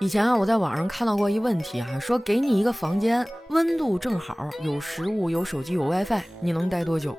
以前啊，我在网上看到过一问题啊，说给你一个房间，温度正好，有食物，有手机，有 WiFi，你能待多久？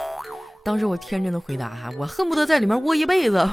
当时我天真的回答哈，我恨不得在里面窝一辈子。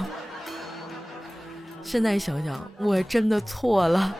现在想想，我真的错了，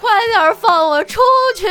快点放我出去！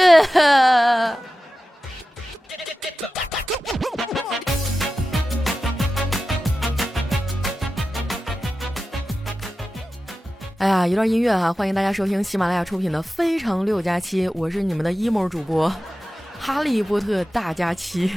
哎呀，一段音乐哈，欢迎大家收听喜马拉雅出品的《非常六加七》，我是你们的 emo 主播，哈利波特大假期。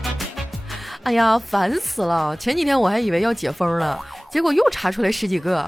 哎呀，烦死了！前几天我还以为要解封了，结果又查出来十几个。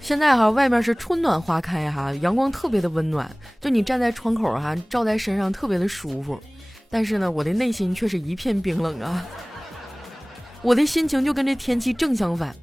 现在哈，外面是春暖花开哈，阳光特别的温暖，就你站在窗口哈，照在身上特别的舒服。但是呢，我的内心却是一片冰冷啊，我的心情就跟这天气正相反。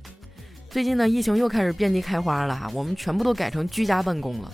最近呢，疫情又开始遍地开花了哈，我们全部都改成居家办公了。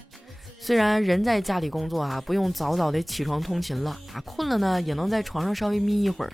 虽然人在家里工作啊，不用早早的起床通勤了啊，困了呢也能在床上稍微眯一会儿，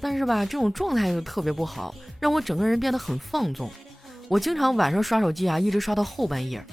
但是吧，这种状态又特别不好，让我整个人变得很放纵。我经常晚上刷手机啊，一直刷到后半夜。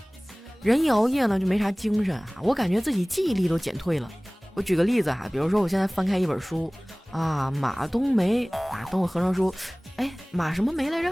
人一熬夜呢，就没啥精神啊，我感觉自己记忆力都减退了。我举个例子哈，比如说我现在翻开一本书啊，马冬梅啊，等我合上书，哎，马什么梅来着？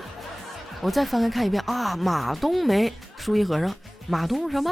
我再翻开看一遍啊，马冬梅，书一合上，马冬什么？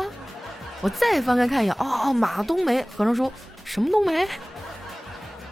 我再翻开看一眼，哦，马冬梅，合上书，什么冬梅？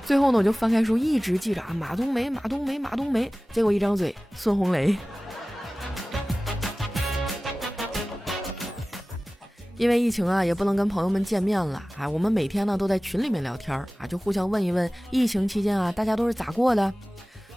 最后呢，我就翻开书，一直记着啊，马冬梅，马冬梅，马冬梅。结果一张嘴，孙红雷。因为疫情啊，也不能跟朋友们见面了啊，我们每天呢都在群里面聊天啊，就互相问一问疫情期间啊，大家都是咋过的。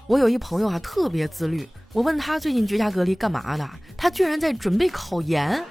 我有一朋友啊，特别自律。我问他最近居家隔离干嘛的，他居然在准备考研。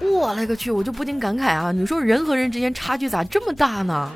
我勒个去！我就不禁感慨啊，你说人和人之间差距咋这么大呢？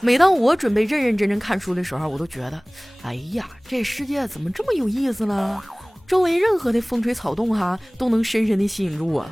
每当我准备认认真真看书的时候，我都觉得，哎呀，这世界怎么这么有意思呢？周围任何的风吹草动哈，都能深深的吸引住我。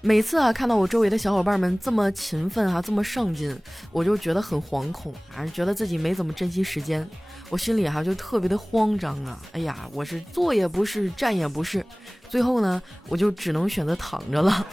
每次啊，看到我周围的小伙伴们这么勤奋哈，这么上进，我就觉得很惶恐啊，觉得自己没怎么珍惜时间。我心里哈就特别的慌张啊！哎呀，我是坐也不是，站也不是，最后呢，我就只能选择躺着了。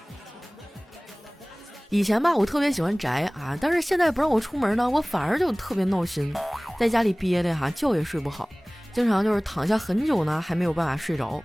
以前吧，我特别喜欢宅啊，但是现在不让我出门呢，我反而就特别闹心，在家里憋的哈，觉也睡不好，经常就是躺下很久呢，还没有办法睡着。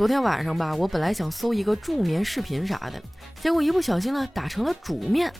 昨天晚上吧，我本来想搜一个助眠视频啥的，结果一不小心呢，打成了煮面。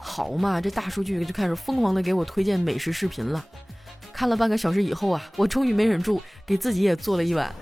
好嘛，这大数据就开始疯狂的给我推荐美食视频了。看了半个小时以后啊，我终于没忍住，给自己也做了一碗。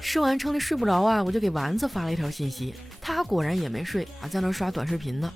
吃完撑的睡不着啊，我就给丸子发了一条信息，他果然也没睡啊，在那刷短视频呢。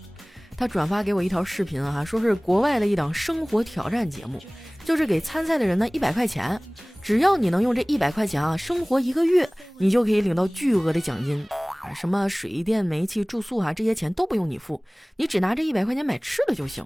他转发给我一条视频啊，说是国外的一档生活挑战节目，就是给参赛的人呢一百块钱，只要你能用这一百块钱啊生活一个月，你就可以领到巨额的奖金。啊，什么水电煤气住宿啊，这些钱都不用你付，你只拿这一百块钱买吃的就行。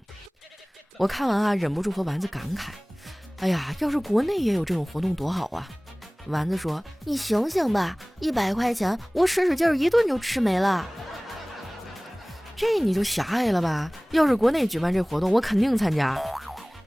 我看完啊，忍不住和丸子感慨：“哎呀，要是国内也有这种活动多好啊！”丸子说：“你醒醒吧，一百块钱我使使劲儿一顿就吃没了。”这你就狭隘了吧？要是国内举办这活动，我肯定参加。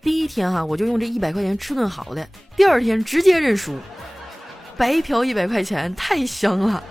第一天哈，我就用这一百块钱吃顿好的，第二天直接认输，白嫖一百块钱，太香了。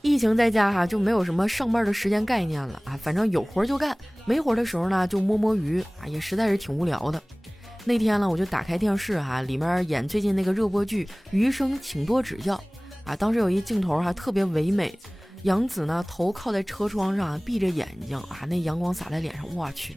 疫情在家哈就没有什么上班的时间概念了啊，反正有活就干，没活的时候呢就摸摸鱼啊，也实在是挺无聊的。那天呢我就打开电视哈，里面演最近那个热播剧《余生，请多指教》啊，当时有一镜头哈特别唯美，杨紫呢头靠在车窗上，闭着眼睛啊，那阳光洒在脸上，我去！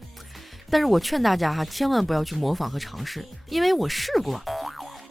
但是我劝大家哈，千万不要去模仿和尝试，因为我试过。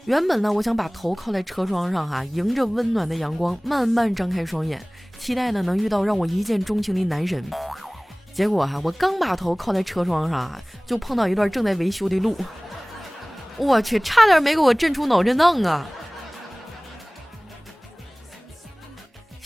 原本呢，我想把头靠在车窗上，哈，迎着温暖的阳光，慢慢张开双眼，期待呢能遇到让我一见钟情的男神。结果哈，我刚把头靠在车窗上，就碰到一段正在维修的路，我去，差点没给我震出脑震荡啊！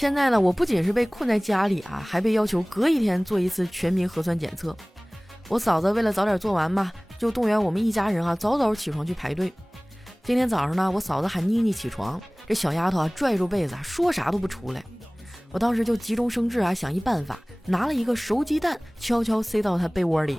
现在呢，我不仅是被困在家里啊，还被要求隔一天做一次全民核酸检测。我嫂子为了早点做完嘛，就动员我们一家人啊，早早起床去排队。今天早上呢，我嫂子喊妮妮起床，这小丫头啊拽住被子，说啥都不出来。我当时就急中生智啊，想一办法，拿了一个熟鸡蛋，悄悄塞到她被窝里。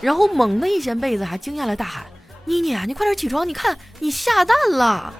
然后猛地一掀被子，还惊讶的大喊：“妮妮啊，你快点起床，你看你下蛋了。”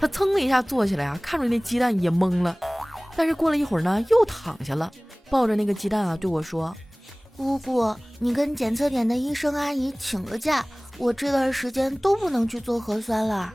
他噌的一下坐起来啊，看着那鸡蛋也懵了，但是过了一会儿呢，又躺下了，抱着那个鸡蛋啊，对我说：“姑姑，你跟检测点的医生阿姨请个假，我这段时间都不能去做核酸了，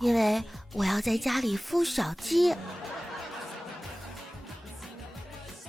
因为我要在家里孵小鸡。”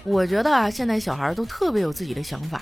我觉得啊，现在小孩都特别有自己的想法。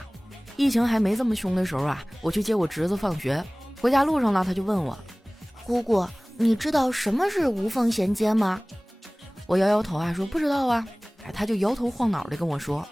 疫情还没这么凶的时候啊，我去接我侄子放学，回家路上呢，他就问我：“姑姑，你知道什么是无缝衔接吗？”我摇摇头啊，说不知道啊。哎，他就摇头晃脑的跟我说：“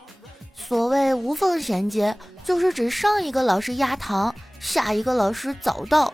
所谓无缝衔接，就是指上一个老师压堂，下一个老师早到。”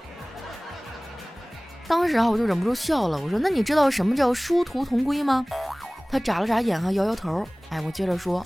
当时啊，我就忍不住笑了。我说：“那你知道什么叫殊途同归吗？”他眨了眨眼哈，摇摇头。哎，我接着说。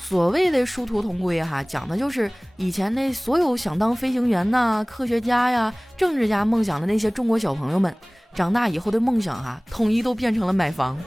所谓的殊途同归哈，讲的就是以前那所有想当飞行员呐、科学家呀、政治家梦想的那些中国小朋友们，长大以后的梦想哈，统一都变成了买房。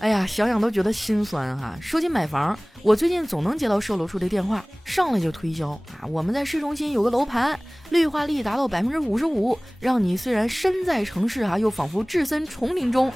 哎呀，想想都觉得心酸哈。说起买房，我最近总能接到售楼处的电话，上来就推销啊，我们在市中心有个楼盘，绿化率达到百分之五十五，让你虽然身在城市哈，又仿佛置身丛林中，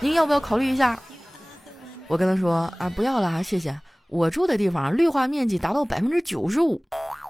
您要不要考虑一下？我跟他说啊，不要了啊，谢谢。我住的地方绿化面积达到百分之九十五。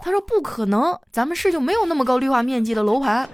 他说不可能，咱们市就没有那么高绿化面积的楼盘。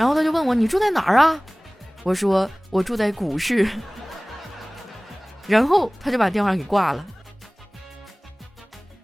然后他就问我，你住在哪儿啊？我说我住在股市。然后他就把电话给挂了。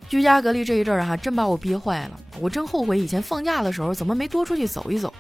居家隔离这一阵儿哈，真把我憋坏了。我真后悔以前放假的时候怎么没多出去走一走。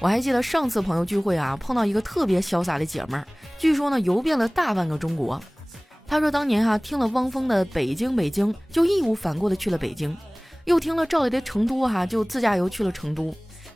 我还记得上次朋友聚会啊，碰到一个特别潇洒的姐们儿，据说呢游遍了大半个中国。他说：“当年哈听了汪峰的《北京北京》，就义无反顾的去了北京；又听了赵雷的《成都》哈，就自驾游去了成都；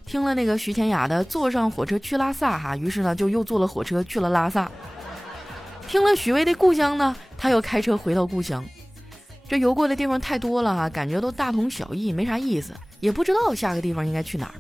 听了那个徐天雅的《坐上火车去拉萨》哈，于是呢就又坐了火车去了拉萨；听了许巍的《故乡》呢，他又开车回到故乡。这游过的地方太多了哈，感觉都大同小异，没啥意思，也不知道下个地方应该去哪儿。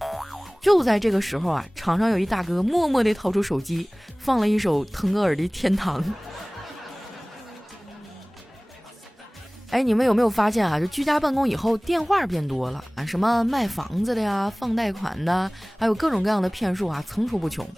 就在这个时候啊，场上有一大哥默默地掏出手机，放了一首腾格尔的《天堂》。”哎，你们有没有发现啊？就居家办公以后，电话变多了啊，什么卖房子的呀、放贷款的，还有各种各样的骗术啊，层出不穷。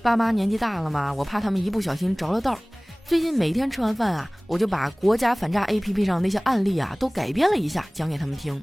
爸妈年纪大了嘛，我怕他们一不小心着了道。最近每天吃完饭啊，我就把国家反诈 APP 上那些案例啊都改编了一下，讲给他们听。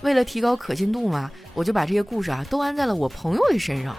为了提高可信度嘛，我就把这些故事啊都安在了我朋友的身上，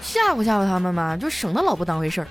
吓唬吓唬他们嘛，就省得老不当回事儿。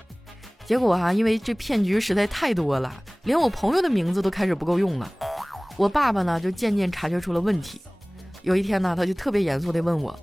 结果哈，因为这骗局实在太多了，连我朋友的名字都开始不够用了。我爸爸呢，就渐渐察觉出了问题。有一天呢，他就特别严肃地问我：“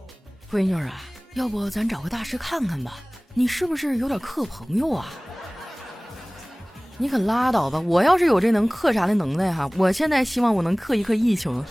闺女啊，要不咱找个大师看看吧？你是不是有点克朋友啊？”你可拉倒吧！我要是有这能克啥的能耐哈，我现在希望我能克一克疫情，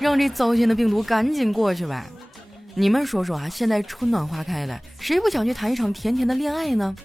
让这糟心的病毒赶紧过去呗。你们说说啊，现在春暖花开了，谁不想去谈一场甜甜的恋爱呢？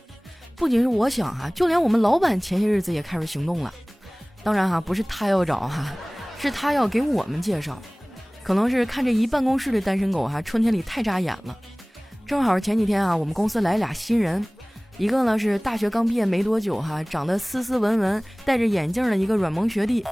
不仅是我想哈，就连我们老板前些日子也开始行动了。当然哈，不是他要找哈，是他要给我们介绍。可能是看这一办公室的单身狗哈，春天里太扎眼了。正好前几天啊，我们公司来俩新人，一个呢是大学刚毕业没多久哈，长得斯斯文文，戴着眼镜的一个软萌学弟，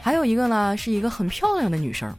还有一个呢是一个很漂亮的女生。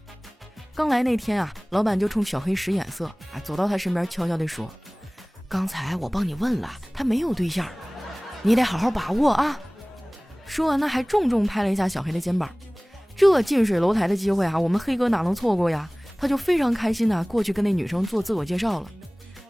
刚来那天啊，老板就冲小黑使眼色啊，走到他身边悄悄地说。刚才我帮你问了，他没有对象，你得好好把握啊！说完呢，还重重拍了一下小黑的肩膀。这近水楼台的机会啊，我们黑哥哪能错过呀？他就非常开心的过去跟那女生做自我介绍了。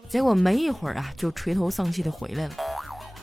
结果没一会儿啊，就垂头丧气的回来了。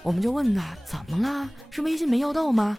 我们就问他怎么了？是微信没要到吗？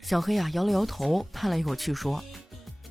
小黑啊摇了摇头，叹了一口气说：“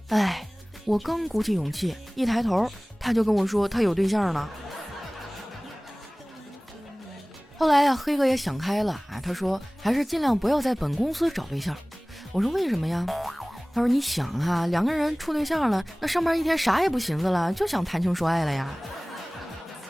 哎，我刚鼓起勇气一抬头，他就跟我说他有对象了。”后来呀，黑哥也想开了啊，他说还是尽量不要在本公司找对象。我说为什么呀？他说你想啊，两个人处对象了，那上班一天啥也不寻思了，就想谈情说爱了呀。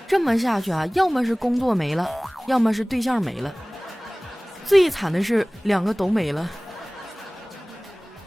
这么下去啊，要么是工作没了，要么是对象没了，最惨的是两个都没了。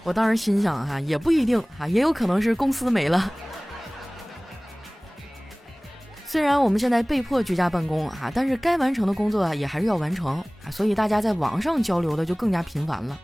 我当时心想哈，也不一定啊，也有可能是公司没了。虽然我们现在被迫居家办公啊，但是该完成的工作啊也还是要完成啊，所以大家在网上交流的就更加频繁了。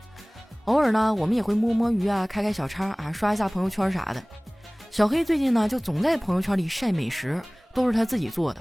偶尔呢，我们也会摸摸鱼啊，开开小差啊，刷一下朋友圈啥的。小黑最近呢，就总在朋友圈里晒美食，都是他自己做的。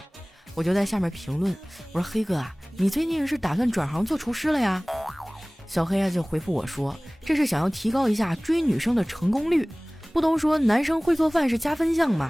我就在下面评论，我说：“黑哥啊，你最近是打算转行做厨师了呀？”小黑啊就回复我说：“这是想要提高一下追女生的成功率。不都说男生会做饭是加分项吗？”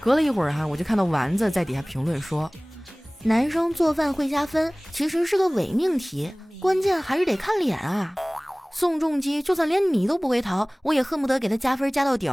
隔了一会儿哈，我就看到丸子在底下评论说：“男生做饭会加分，其实是个伪命题，关键还是得看脸啊。宋仲基就算连米都不会淘，我也恨不得给他加分加到顶。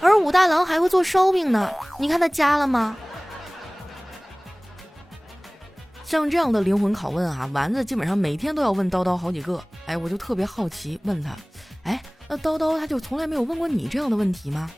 而武大郎还会做烧饼呢，你看他加了吗？”像这样的灵魂拷问啊，丸子基本上每天都要问叨叨好几个。哎，我就特别好奇，问他：“哎，那叨叨他就从来没有问过你这样的问题吗？”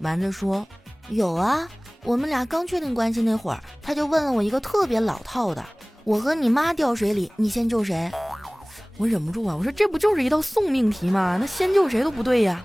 丸子说。有啊，我们俩刚确定关系那会儿，他就问了我一个特别老套的：“我和你妈掉水里，你先救谁？”我忍不住啊，我说：“这不就是一道送命题吗？那先救谁都不对呀！”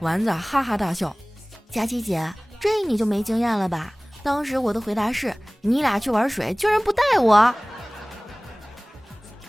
丸子哈哈大笑：“佳琪姐，这你就没经验了吧？当时我的回答是：你俩去玩水，居然不带我！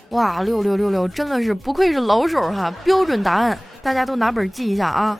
哇，六六六六，真的是不愧是老手哈！标准答案，大家都拿本记一下啊！”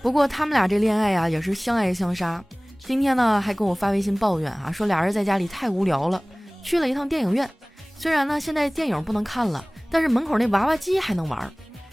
不过他们俩这恋爱呀，也是相爱相杀。今天呢，还跟我发微信抱怨啊，说俩人在家里太无聊了，去了一趟电影院。虽然呢，现在电影不能看了，但是门口那娃娃机还能玩。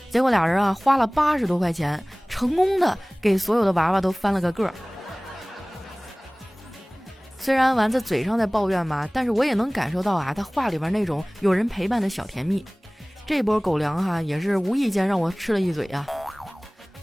结果俩人啊，花了八十多块钱，成功的给所有的娃娃都翻了个个儿。虽然丸子嘴上在抱怨嘛，但是我也能感受到啊，他话里边那种有人陪伴的小甜蜜。这波狗粮哈，也是无意间让我吃了一嘴啊。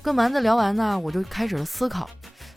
跟丸子聊完呢，我就开始了思考。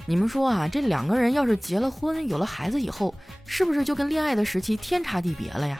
你们说啊，这两个人要是结了婚，有了孩子以后，是不是就跟恋爱的时期天差地别了呀？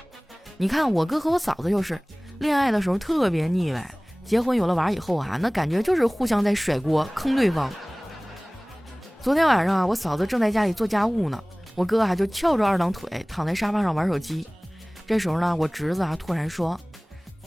你看我哥和我嫂子就是，恋爱的时候特别腻歪，结婚有了娃以后啊，那感觉就是互相在甩锅坑对方。昨天晚上啊，我嫂子正在家里做家务呢，我哥啊就翘着二郎腿躺在沙发上玩手机。这时候呢，我侄子啊突然说：“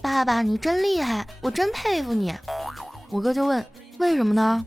爸爸，你真厉害，我真佩服你。”我哥就问。为什么呢？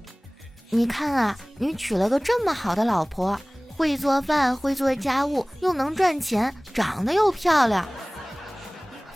你看啊，你娶了个这么好的老婆，会做饭，会做家务，又能赚钱，长得又漂亮，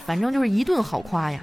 反正就是一顿好夸呀。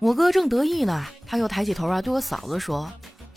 我哥正得意呢，他又抬起头啊，对我嫂子说：“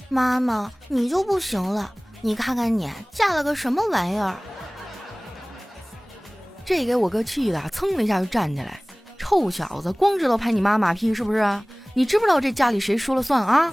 妈妈，你就不行了，你看看你嫁了个什么玩意儿？”这给我哥气的，噌的一下就站起来：“臭小子，光知道拍你妈马屁是不是？你知不知道这家里谁说了算啊？”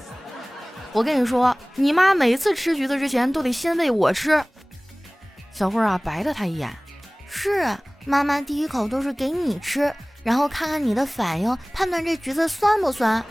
我跟你说，你妈每次吃橘子之前都得先喂我吃。小慧啊，白了他一眼。是，妈妈第一口都是给你吃，然后看看你的反应，判断这橘子酸不酸，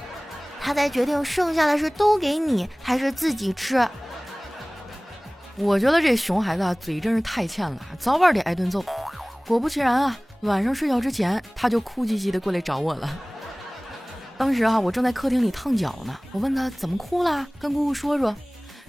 她再决定剩下的是都给你还是自己吃。我觉得这熊孩子啊，嘴真是太欠了，早晚得挨顿揍。果不其然啊，晚上睡觉之前，他就哭唧唧的过来找我了。当时啊，我正在客厅里烫脚呢。我问他怎么哭了，跟姑姑说说。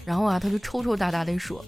然后啊，他就抽抽搭搭地说：“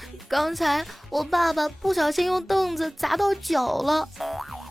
刚才我爸爸不小心用凳子砸到脚了。”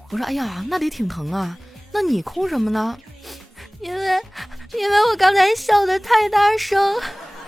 我说：“哎呀，那得挺疼啊。那你哭什么呢？”因为，因为我刚才笑得太大声，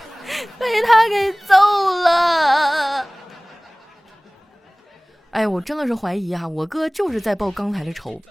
被他给揍了。哎，我真的是怀疑啊，我哥就是在报刚才的仇。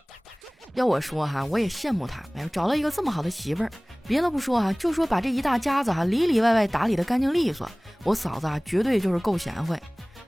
要我说哈，我也羡慕他，哎，找了一个这么好的媳妇儿。别的不说哈，就说把这一大家子哈里里外外打理的干净利索，我嫂子啊绝对就是够贤惠。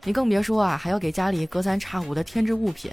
你更别说啊，还要给家里隔三差五的添置物品，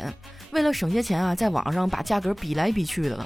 为了省些钱啊，在网上把价格比来比去的了。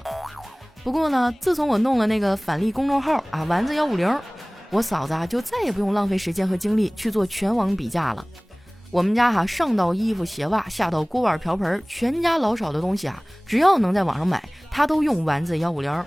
不过呢，自从我弄了那个返利公众号啊，丸子幺五零，我嫂子啊就再也不用浪费时间和精力去做全网比价了。我们家哈上到衣服鞋袜，下到锅碗瓢盆，全家老少的东西啊，只要能在网上买，他都用丸子幺五零。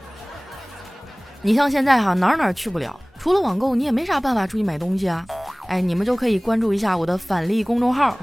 你像现在哈哪哪去不了，除了网购，你也没啥办法出去买东西啊。哎，你们就可以关注一下我的返利公众号，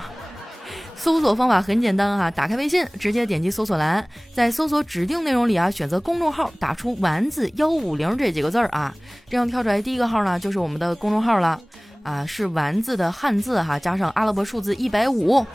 搜索方法很简单哈，打开微信，直接点击搜索栏，在搜索指定内容里啊，选择公众号，打出丸子幺五零这几个字儿啊，这样跳出来第一个号呢，就是我们的公众号了。啊，是丸子的汉字哈，加上阿拉伯数字一百五。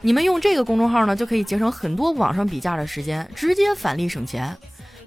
你们用这个公众号呢，就可以节省很多网上比价的时间，直接返利省钱。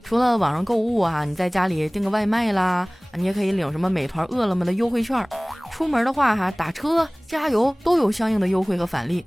除了网上购物啊，你在家里订个外卖啦，你也可以领什么美团、饿了么的优惠券。出门的话哈，打车、加油都有相应的优惠和返利。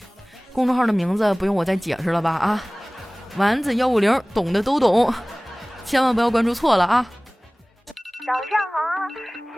公众号的名字不用我再解释了吧？啊，丸子幺五零，懂的都懂，千万不要关注错了啊！早上好，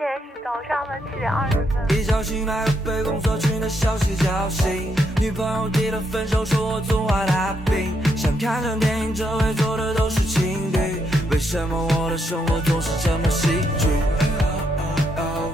现在是早上的七点二十分。一觉醒来，被工作群的消息叫醒，女朋友提了分手，说我总坏大病。想看场电影，周围坐的都是情侣，为什么我的生活总是这么戏剧？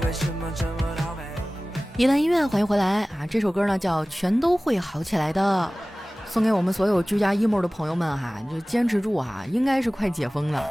为什么这么倒霉？一段音乐，欢迎回来啊！这首歌呢叫《全都会好起来的》，送给我们所有居家 emo 的朋友们哈，就坚持住哈，应该是快解封了。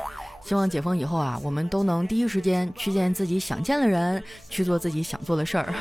希望解封以后啊，我们都能第一时间去见自己想见的人，去做自己想做的事儿。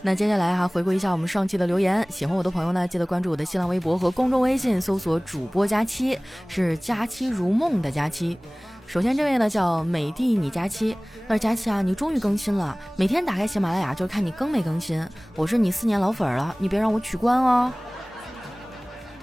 那接下来哈，回顾一下我们上期的留言。喜欢我的朋友呢，记得关注我的新浪微博和公众微信，搜索主播佳期，是佳期如梦的佳期。首先这位呢叫美帝你佳期，他说佳期啊，你终于更新了，每天打开喜马拉雅就看你更没更新。我是你四年老粉了，你别让我取关哦。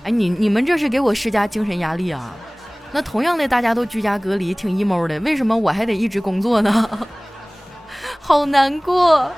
哎，你你们这是给我施加精神压力啊？那同样的，大家都居家隔离，挺 emo 的，为什么我还得一直工作呢？好难过，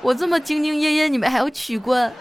我这么兢兢业业，你们还要取关。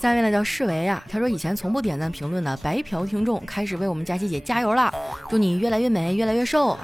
下面呢叫世维啊，他说以前从不点赞评论的白嫖听众，开始为我们佳琪姐加油了，祝你越来越美，越来越瘦啊！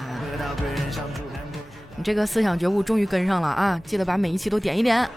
你这个思想觉悟终于跟上了啊，记得把每一期都点一点。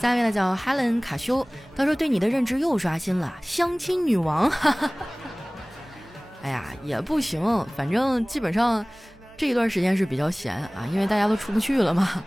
下一位呢叫 Helen 卡修，他说对你的认知又刷新了，相亲女王。哈 哈哎呀，也不行，反正基本上这一段时间是比较闲啊，因为大家都出不去了嘛。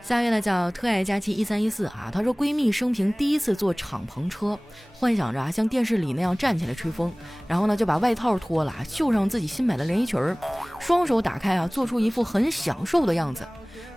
下一位呢叫特爱佳期一三一四啊，她说闺蜜生平第一次坐敞篷车，幻想着啊像电视里那样站起来吹风，然后呢就把外套脱了，绣上自己新买的连衣裙儿，双手打开啊，做出一副很享受的样子。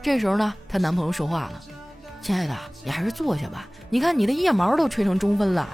这时候呢，她男朋友说话了。亲爱的，你还是坐下吧。你看你的腋毛都吹成中分了。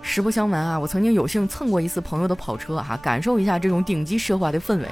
实不相瞒啊，我曾经有幸蹭过一次朋友的跑车哈，感受一下这种顶级奢华的氛围。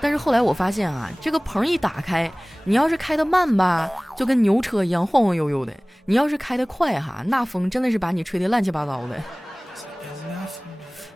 但是后来我发现啊，这个棚一打开，你要是开的慢吧，就跟牛车一样晃晃悠悠的；你要是开的快哈，那风真的是把你吹得乱七八糟的。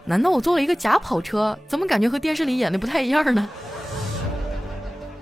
难道我坐了一个假跑车？怎么感觉和电视里演的不太一样呢？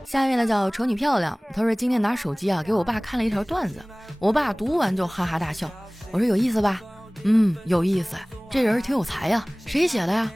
下一位呢叫丑女漂亮，她说今天拿手机啊给我爸看了一条段子，我爸读完就哈哈大笑。我说有意思吧？嗯，有意思，这人挺有才呀，谁写的呀？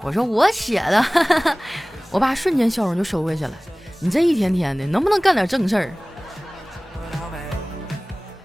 我说我写的，我爸瞬间笑容就收回去了。你这一天天的，能不能干点正事儿？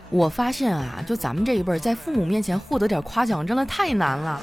我发现啊，就咱们这一辈儿，在父母面前获得点夸奖，真的太难了。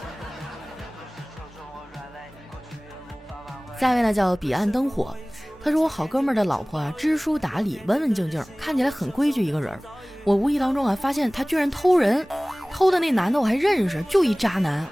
下一位呢叫彼岸灯火。他说：“我好哥们儿的老婆啊，知书达理，文文静静，看起来很规矩一个人。我无意当中啊，发现他居然偷人，偷的那男的我还认识，就一渣男。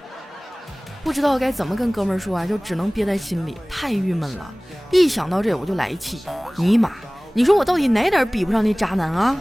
不知道该怎么跟哥们儿说啊，就只能憋在心里，太郁闷了。一想到这我就来气，尼玛，你说我到底哪点比不上那渣男啊？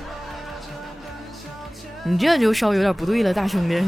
你这就稍微有点不对了，大兄弟。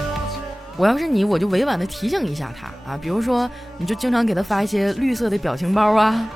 我要是你，我就委婉的提醒一下他啊，比如说，你就经常给他发一些绿色的表情包啊。”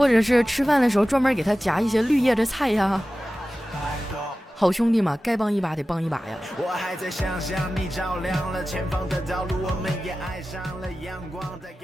或者是吃饭的时候专门给他夹一些绿叶的菜呀，好兄弟嘛，该帮一把得帮一把呀。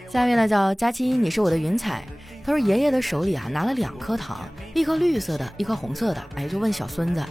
下面呢叫佳期，你是我的云彩。他说爷爷的手里啊拿了两颗糖，一颗绿色的，一颗红色的。哎，就问小孙子，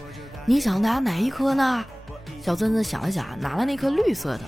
你想拿哪一颗呢？小孙子想了想，拿了那颗绿色的。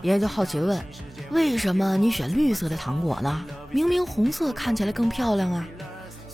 爷爷就好奇问，为什么你选绿色的糖果呢？明明红色看起来更漂亮啊！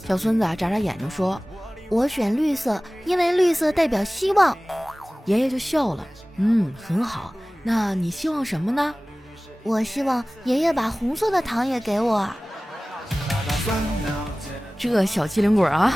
小孙子啊眨眨眼睛说：“我选绿色，因为绿色代表希望。”爷爷就笑了，嗯，很好。那你希望什么呢？我希望爷爷把红色的糖也给我。这小机灵鬼啊！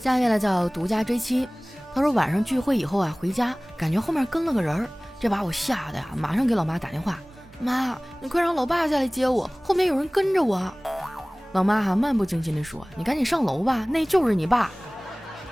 下面呢叫独家追妻，他说晚上聚会以后啊，回家感觉后面跟了个人儿。这把我吓得呀，马上给老妈打电话，妈，你快让老爸下来接我，后面有人跟着我。老妈还漫不经心地说：“你赶紧上楼吧，那就是你爸，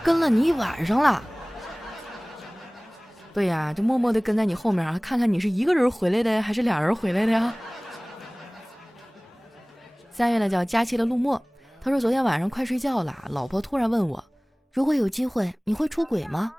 跟了你一晚上了。”对呀，就默默地跟在你后面，看看你是一个人回来的还是俩人回来的呀。下一位呢叫佳期的陆墨，他说昨天晚上快睡觉了，老婆突然问我，如果有机会，你会出轨吗？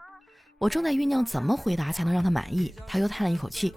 我正在酝酿怎么回答才能让他满意，他又叹了一口气，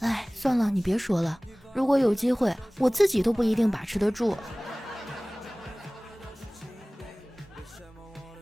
哎，算了，你别说了。如果有机会，我自己都不一定把持得住。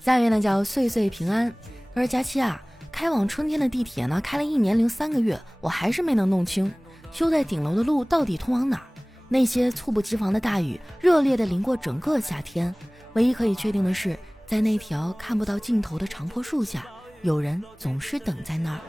下一位呢叫岁岁平安，他说：“佳期啊，开往春天的地铁呢，开了一年零三个月，我还是没能弄清修在顶楼的路到底通往哪儿。那些猝不及防的大雨，热烈的淋过整个夏天。唯一可以确定的是，在那条看不到尽头的长坡树下，有人总是等在那儿。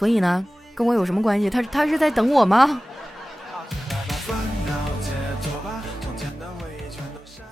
所以呢，跟我有什么关系？他他是在等我吗？”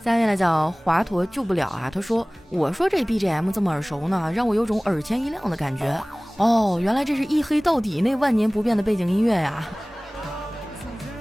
下面呢叫华佗救不了啊！他说：“我说这 BGM 这么耳熟呢，让我有种耳前一亮的感觉。哦，原来这是一黑到底那万年不变的背景音乐呀！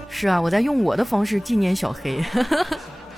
是啊，我在用我的方式纪念小黑。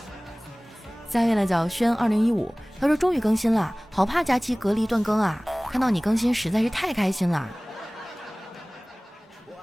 下面呢叫轩二零一五，他说终于更新了，好怕假期隔离断更啊！看到你更新实在是太开心了。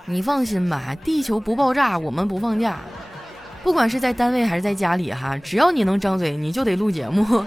你放心吧，地球不爆炸，我们不放假。”不管是在单位还是在家里哈，只要你能张嘴，你就得录节目。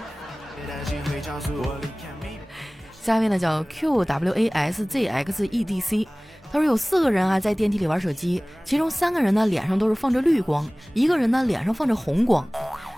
下面呢叫 Q W A S Z X E D C，他说有四个人啊在电梯里玩手机，其中三个人呢脸上都是放着绿光，一个人呢脸上放着红光。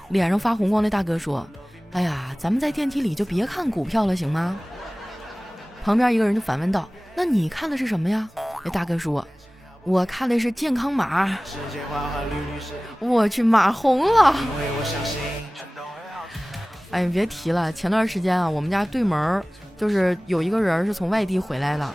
脸上发红光的大哥说：“哎呀，咱们在电梯里就别看股票了，行吗？”旁边一个人就反问道：“那你看的是什么呀？”那大哥说。我看的是健康码，我去码红了。哎，你别提了，前段时间啊，我们家对门就是有一个人是从外地回来的，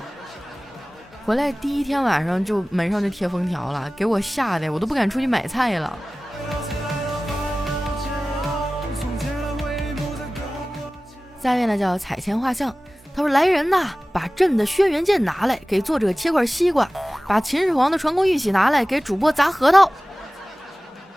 回来第一天晚上就门上就贴封条了，给我吓得我都不敢出去买菜了。下面呢叫彩铅画像，他说来人呐，把朕的轩辕剑拿来，给作者切块西瓜。把秦始皇的传国玉玺拿来给主播砸核桃。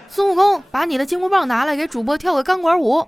孙悟空，把你的金箍棒拿来给主播跳个钢管舞。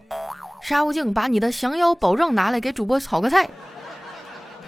沙悟净，把你的降妖宝杖拿来给主播炒个菜。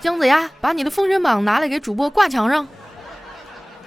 姜子牙，把你的封神榜拿来给主播挂墙上。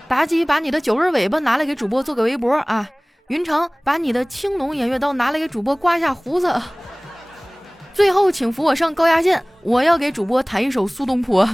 妲己，把你的九根尾巴拿来给主播做个围脖啊。云长，把你的青龙偃月刀拿来给主播刮一下胡子。最后，请扶我上高压线，我要给主播弹一首苏东坡。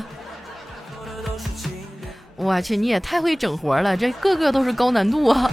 我去，你也太会整活了，这个个都是高难度啊！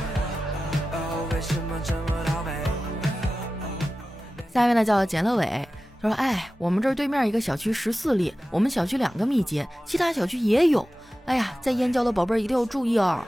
下一位呢叫简乐伟，他说：“哎，我们这儿对面一个小区十四例，我们小区两个密接，其他小区也有。哎呀，在燕郊的宝贝儿一定要注意哦。”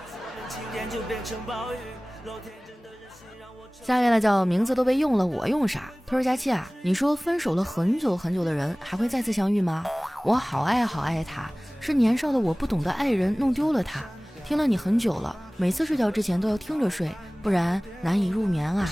下一位呢叫名字都被用了，我用啥？他说：“佳期啊，你说分手了很久很久的人还会再次相遇吗？我好爱好爱他。”是年少的我不懂得爱人，弄丢了他。听了你很久了，每次睡觉之前都要听着睡，不然难以入眠啊。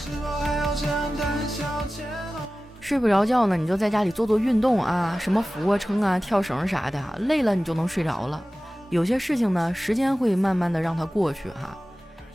睡不着觉呢，你就在家里做做运动啊，什么俯卧撑啊、跳绳啥的，累了你就能睡着了。有些事情呢，时间会慢慢的让它过去哈。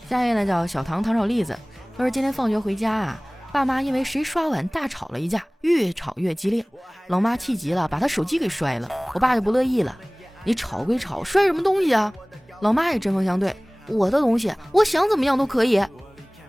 下一位呢叫小唐糖炒栗子，他说今天放学回家啊，爸妈因为谁刷碗大吵了一架，越吵越激烈，老妈气急了，把他手机给摔了，我爸就不乐意了。你吵归吵，摔什么东西啊？老妈也针锋相对，我的东西，我想怎么样都可以。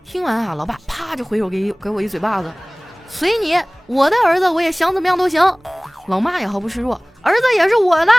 听完啊，老爸啪就回手给给我一嘴巴子，随你，我的儿子我也想怎么样都行。老妈也毫不示弱，儿子也是我的。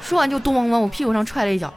说完就咚往我屁股上踹了一脚。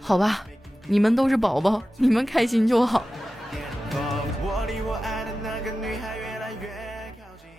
好吧，你们都是宝宝，你们开心就好。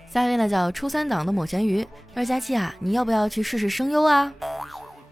下一位呢叫初三党的某咸鱼，二佳期啊，你要不要去试试声优啊？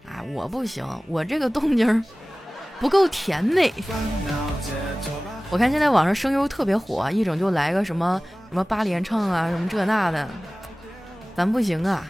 啊，我不行，我这个动静不够甜美。我看现在网上声优特别火，一整就来个什么什么八连唱啊，什么这那的，咱不行啊。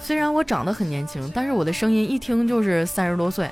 虽然我长得很年轻，但是我的声音一听就是三十多岁。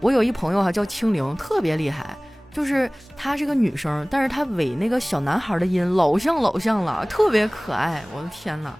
我有一朋友哈叫青灵，特别厉害，就是她是个女生，但是她尾那个小男孩的音老像老像了，特别可爱。我的天哪！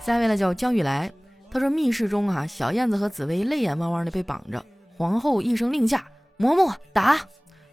下一位呢叫江雨来。他说：“密室中啊，小燕子和紫薇泪眼汪汪的被绑着。皇后一声令下，嬷嬷打。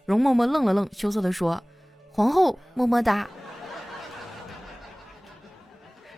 容嬷嬷愣了愣，羞涩的说：‘皇后么么哒。’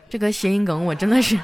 这个谐音梗我真的是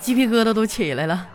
鸡皮疙瘩都起来了。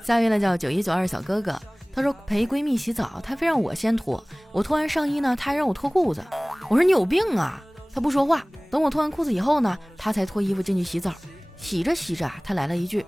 下一位呢叫九一九二小哥哥，他说陪闺蜜洗澡，他非让我先脱。我脱完上衣呢，他还让我脱裤子。我说你有病啊！他不说话。等我脱完裤子以后呢，他才脱衣服进去洗澡。洗着洗着，他来了一句。”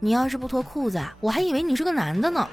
你要是不脱裤子，我还以为你是个男的呢。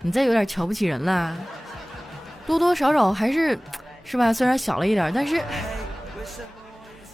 你这有点瞧不起人了，多多少少还是，是吧？虽然小了一点，但是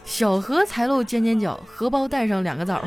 小荷才露尖尖角，荷包带上两个枣。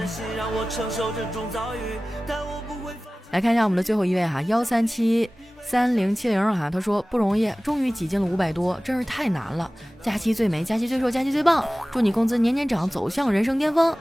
来看一下我们的最后一位哈，幺三七三零七零哈，他说不容易，终于挤进了五百多，真是太难了。假期最美，假期最瘦，假期最棒，祝你工资年年涨，走向人生巅峰。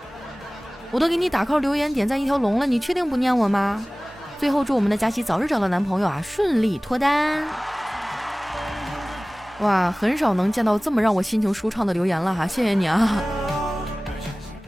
我都给你打 call 留言点赞一条龙了，你确定不念我吗？最后祝我们的佳琪早日找到男朋友啊，顺利脱单！哇，很少能见到这么让我心情舒畅的留言了哈，谢谢你啊！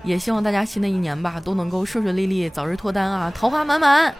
也希望大家新的一年吧都能够顺顺利利，早日脱单啊，桃花满满。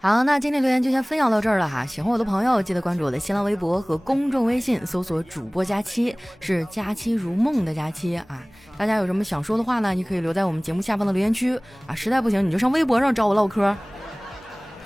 好，那今天留言就先分享到这儿了哈。喜欢我的朋友记得关注我的新浪微博和公众微信，搜索主播佳期，是佳期如梦的佳期啊。大家有什么想说的话呢？你可以留在我们节目下方的留言区啊。实在不行，你就上微博上找我唠嗑。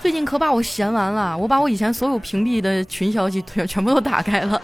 最近可把我闲完了，我把我以前所有屏蔽的群消息全全部都打开了，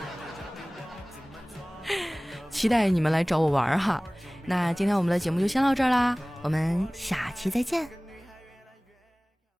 期待你们来找我玩哈。那今天我们的节目就先到这儿啦，我们下期再见。